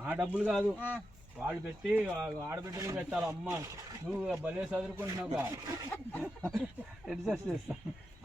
ఆ డబ్బులు కాదు. వాళ్ళు పెట్టి ఆ- ఆడబిడ్డని పెట్టాలి. అమ్మ నువ్వు భలే చదువుకుంటున్నావుగా అడ్జస్ట్ చేస్తా.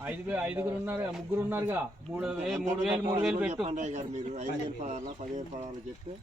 ఐదు ఐదుగురు ఉన్నారు ముగ్గురు ఉన్నారుగా. మూడు వే మూడు వేలు మూడు వేలు పెట్టు. మీరు. ఐదు వేలు పడాలా పదివేలు పడాలా చెప్తే?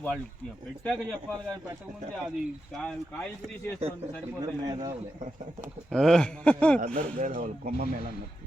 వాళ్ళు పెట్టాక చెప్పాలి కానీ పెట్టకముందే అది కా- కాయలు తీసేస్తుంది సరిపోతుంది అందరూ కొమ్మ మేళ అన్నట్టు.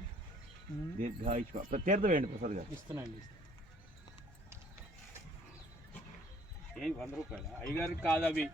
దీర్ఘాయుష్మ. తీర్థం వేయండి ప్రసాద్ గారు? ఇస్తున్నాండి ఏం వంద రూపాయలు అయ్యగారికి కాదు అవి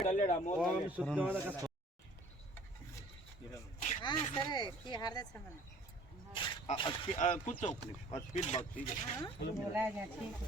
తల్లేడు అమ్మో సరే की हार्दिक सम्मान ఆ, ఆ, స్పీ- ఆ, కూర్చో ఒక్క నిమిషం. ఆ స్పీడ్ బాక్స్ ఇయ్యి. बोलाएगा ठीक हो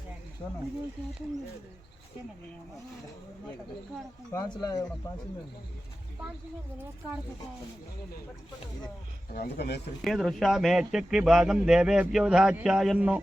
దృశ్యామేక్షక్రిభాగం దేవేభ్యోధాచాయన్ను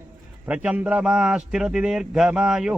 ప్రచంద్రమా స్థిరతి దీర్ఘమాయు.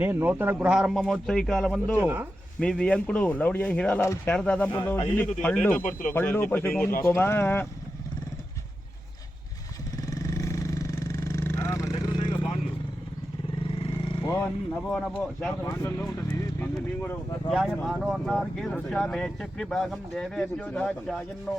నేను నూతన గృహారంభమోత్సవి కాలమందు మీ వియంకుడు లౌడి హిరాలాల్ శారదాదంపులో పళ్ళు పళ్ళు పశువులు కుమా ఓ నభో నభో దృశ్యామే చక్రి భాగం దేవేభ్యో దాచాయన్ను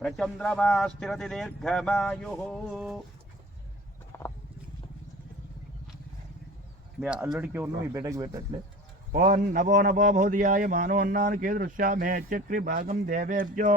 ప్రచంద్రమా స్థిరతి దీర్ఘమాయు మీ అల్లుడికి ఉన్న మీ బిడ్డకి పెట్టట్లే. ఓం నభో నభో భౌదియాయ మానో అన్నానికి దృశ్యామే చక్రి భాగం దేవేభ్యో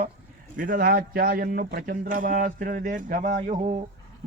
విదధాచాయన్ను ప్రచంద్రమా స్థిరతి దీర్ఘమాయు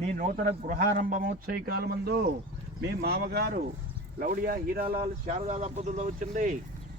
నీ నూతన గృహారంభమోత్సవ కాలమందు మీ మామగారు లౌడియా హీరాలాల్ శారదా దంపతులతో వచ్చింది.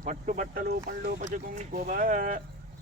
పట్టు బట్టలు పళ్ళు పసి కుంకుమ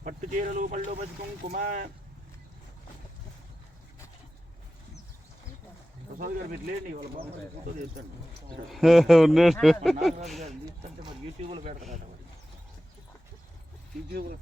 పట్టు చీరలు పళ్ళు పసి కుంకుమ ప్రసాద్ గారు మీరు లేండి వాళ్ళ నాగరాజు గారు తీస్తుంటే మరి యూట్యూబ్లో పెడతారట మరి. యూట్యూబ్లో.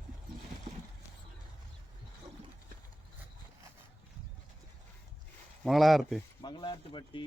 మంగళహారతి. మంగళారతి బట్టి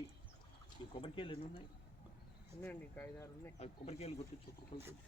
ఈ కొబ్బరికాయలు ఎన్ని ఉన్నాయి? ఉన్నాయండి ఇక ఐదు ఆరు ఉన్నాయి కొబ్బరికాయలు కొట్టచ్చు కొబ్బరికాయలు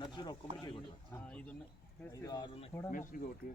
నర్సులు ఒక కొబ్బరికాయ కొట్టచ్చు ఐదు ఉన్నాయి ఐదు ఆరు ఉన్నాయి మేస్త్రి ఒకటి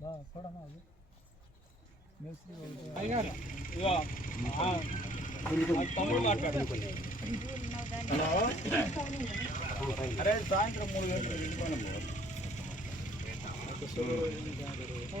బా చూడమా అది మేస్త్రి ఒకటి అయ్యారు ఇగో అరే సాయంత్రం మూడు గంటలు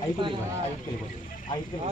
అయిపోయింది అయిపోయింది అయిపోయింది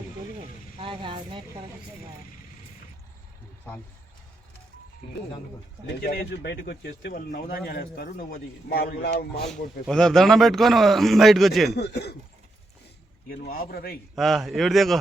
బయటకు వచ్చేస్తే వాళ్ళు నవధాన్యాలు వేస్తారు నువ్వు అది ఒకసారి దండం పెట్టుకొని బయటకు వచ్చేయండి. ఇక నువ్వు ఆపరా రై ఏడు దేకో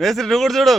మేస్త్రి నువ్వు కూడా చూడు.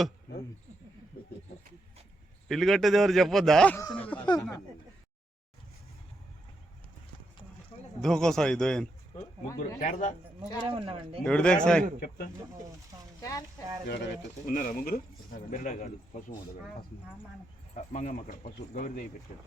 ఇల్లు కట్టేది ఎవరు చెప్పొద్దా? దోకో సాయి దోయన్ ముగ్గురు. శారదా? ఉన్నారా ముగ్గురు? బిర్లాగాడు పశువు మంగమ్మ అక్కడ పశువు. గౌరిదేవి పెట్టారు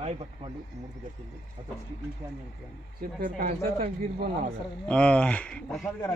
రాయి పట్టుకోండి మూడు కట్టింది. అతను ఈశాన్యం చెప్పారు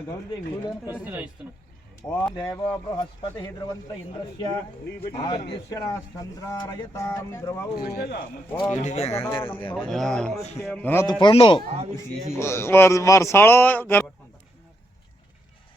గౌరిదేవి ఓం దేవో బృహస్పతి ధ్రువంత ఇంద్రస్య ఆదిశ్యరాశ్చంద్రారయతాం ధ్రువౌ. ఓం అనాథ పండు. వారు సాళ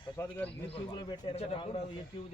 ప్రసాద్ గారు యూట్యూబ్లో పెట్టారు యూట్యూబ్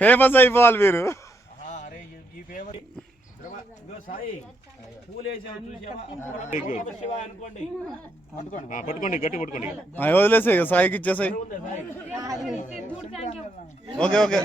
ఫేమస్ అయిపోవాలి మీరు. సాయి. పట్టుకోండి. గట్టి పట్టుకోండి. ఆ, వదిలేసే సాయికి ఇచ్చేసాయి. Okay okay.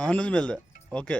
హనుజ్ మిల్దే ఓకే.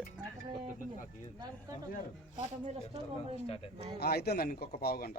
అవుతుందండి ఇంకొక పావు గంట.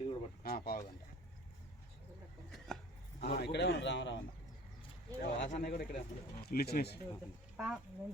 ఇది కూడా పట్టు. ఆ, పావు గంట. ఆ, ఇక్కడే ఉన్నాడు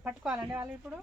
పట్టుకోవాలండి వాళ్ళు ఇప్పుడు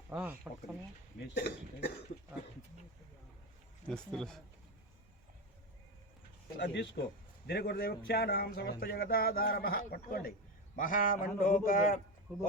తీసుకో దినగురుదేవక్షానాం సమస్త జగదాధార పట్టుకోండి మహామండోక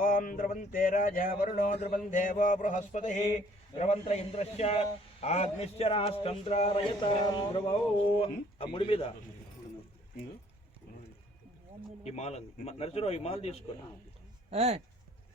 ఓం ద్రవంతే రాజా వరుణో ద్రవం దేవో బృహస్పతి ద్రవంత్ర ఇంద్రశ్చ ఆగ్నిశ్చ రాష్ట్రంద్రారయతాం ధ్రువౌ ఆ ముడి మీద ఈ మాల నరసరావు ఈ మాల తీసుకో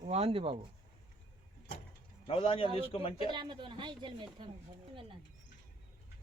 వాంది బాబు. నవధాన్యాలు తీసుకో మంచిగా.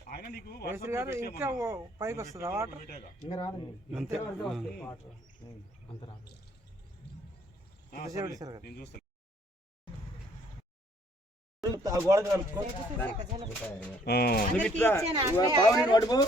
ఆయన నీకు గారు ఇంకా పైకి వస్తుందా వాటర్? అంతే. నేను చూస్తాను ఆ గోడకు కలుపుకో ఆ. నువ్వు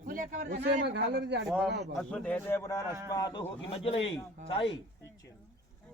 పూలు ఉంటాయి చూడు. అగరబత్తీలు కూడా ముట్టి. కవర్ కవర్ పూలే కవర్ ఓం అస్సు దేదేవుడాన్ అస్మాతు ఈ మధ్యలో వేయి. సాయి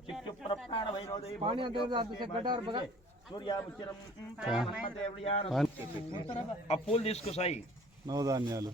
చిక్కు ప్రప్రాణ వైనోదయ సూర్యాముచిరం ఆ పూలు తీసుకో సాయి నవధాన్యాలు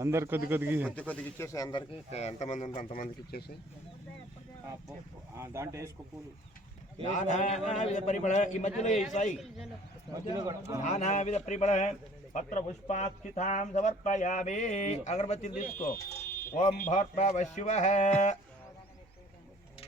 అందరు కొద్ది కొద్దిగా కొద్ది కొద్దిగా ఇచ్చేసి అందరికి ఎంతమంది ఉంటే అంతమందికి ఇచ్చేసి ఆ, పో- పో. ఆ, దాంట్లో వేసుకో పూలు నానావిధ పరిమళ ఈ మధ్యలో వేయి సాయి నానావిధ పరిమళ పత్ర పుష్పాక్షితాం సమర్పయామి అగరబత్తిని తీసుకో ఓం భర్త శివ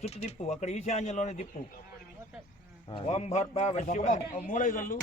చుట్టూ తిప్పు అక్కడ ఈశాన్యంలోనే తిప్పు. ఓం భర్త శివ మూలైదళ్ళు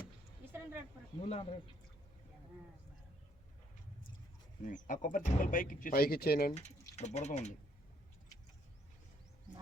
ఆ కొబ్బరి చిప్పలు పైకి ఇచ్చేసి పైకి ఇచ్చేయనండి ఇక్కడ బురద ఉంది.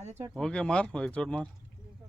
అదే చోట. ఓకే మార్ ఒక చోటు మార్.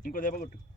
ఇంకో దెబ్బ కొట్టు. ఆడ ఈ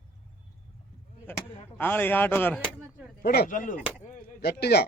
ఆటో గారు. గట్టిగా.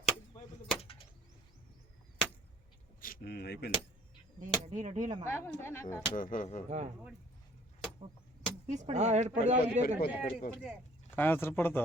అయిపోయింది. కాయసర పడతా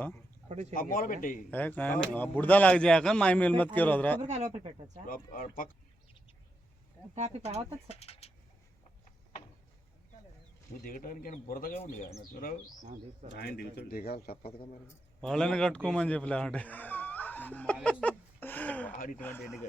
ఆ మూల పెట్టి. ఏ కాయని బుడ్దా లాగా చేయక మా మేలు మత్కే రోదరా నువ్వు దిగటానికి బురదగా ఉంది కదా నరసింహరావు. ఆయన దిగుతాడు దిగాలి తప్పదుగా మరి వాళ్ళని కట్టుకోమని చెప్పి లేకుంటే ఆడిటువంటి ఎన్నిక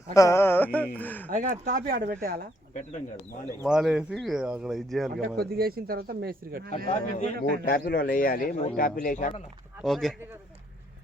అయ్యా తాపి ఆడ పెట్టేయాలా పెట్టడం కాదు మాలే వాళ్ళేసి అక్కడ ఇది చేయాలి కదా మరి. కొద్దిగా వేసిన తర్వాత మేస్త్రి కట్టి మూడు వేయాలి మూడు వేసాక ఓకే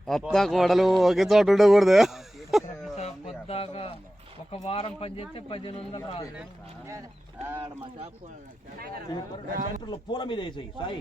అత్త కోడలు ఒకే చోట ఉండకూడదు ఒక వారం పని చేస్తే పదిహేను వందలు రాదు సెంటర్లో పూల మీద వేసేయి సాయి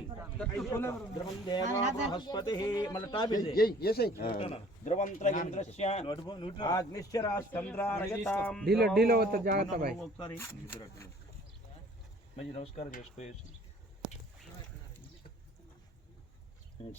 ద్రవం దేవా బృహస్పతి మళ్ళీ టాప్ ఇది. ఏయ్ వేసేయ్ ద్రవంత్ర ఇంద్రస్య ఆగ్నిశ్చ రాష్ట్రంద్రారయతాం డీలో డీలో వస్తుంది జాగ్రత్త బాయ్ ఒకసారి మంచి నమస్కారం చేసుకోవచ్చు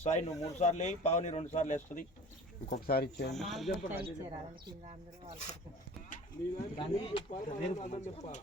సాయి నువ్వు మూడు సార్లు వేయి పావుని రెండు సార్లు వేస్తుంది ఇంకొకసారి ఇచ్చేయండి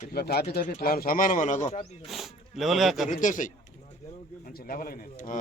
ఇట్లా టాపి తోటి ఇట్లా సమానం అనగో లెవెల్గా రుద్దేసాయి. మంచి లెవెల్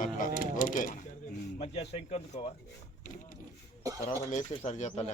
అట్లా. ఓకే. మంచిగా శంకు అందుకోవా తర్వాత సరి. చేస్తాలే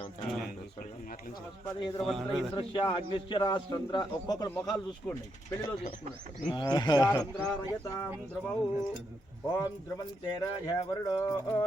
రాష్ట్రంద్ర ఒక్కొక్కరు ముఖాలు చూసుకోండి. పెళ్ళిలో ఓం ద్రవంతే రాజావరుడో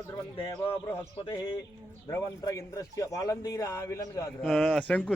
ద్రవం దేవో బృహస్పతి. ద్రవంత్ర ఇంద్రస్య వాళ్ళని తీరా వీళ్ళని కాదు శంకు.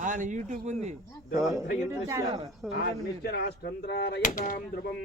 ఆయన యూట్యూబ్ ఉంది. ధ్రువం